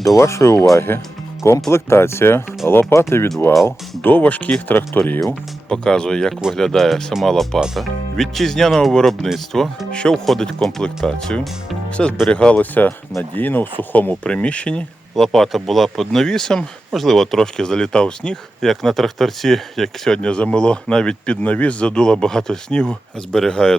До вашої уваги комплектація лопати відвал до важких тракторів. Показує, як виглядає сама лопата. Вітчизняного виробництва, що входить в комплектацію. Все зберігалося надійно в сухому приміщенні. Лопата була під навісом, можливо, трошки залітав сніг, як на тракторці, як сьогодні замило, навіть під навіс задуло багато снігу. Зберігаю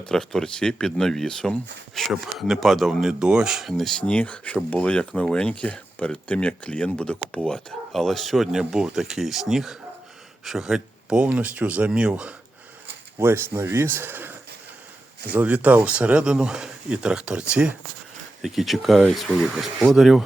тракторці під навісом, щоб не падав ні дощ, ні сніг, щоб було як новенькі перед тим, як клієнт буде купувати. Але сьогодні був такий сніг, що геть повністю замів весь навіс, залітав всередину, і тракторці, які чекають своїх господарів,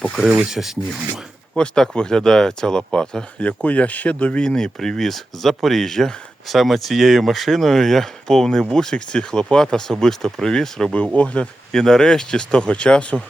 покрилися снігом. Ось так виглядає ця лопата, яку я ще до війни привіз з Запоріжжя. Саме цією машиною я повний бусик цих лопат особисто привіз, робив огляд. І нарешті з того часу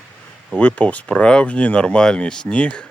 випав справжній нормальний сніг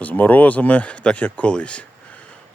з морозами, так як колись.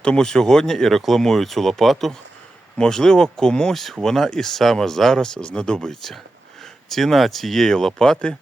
Тому сьогодні і рекламую цю лопату. Можливо, комусь вона і саме зараз знадобиться. Ціна цієї лопати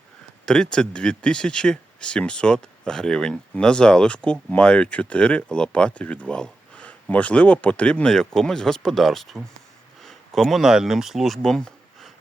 32 тисячі 700 гривень. На залишку маю 4 лопати відвал. Можливо, потрібно якомусь господарству, комунальним службам.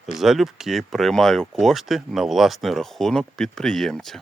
Залюбки приймаю кошти на власний рахунок підприємця.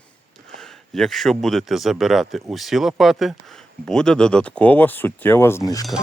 Якщо будете забирати усі лопати, буде додаткова суттєва знижка.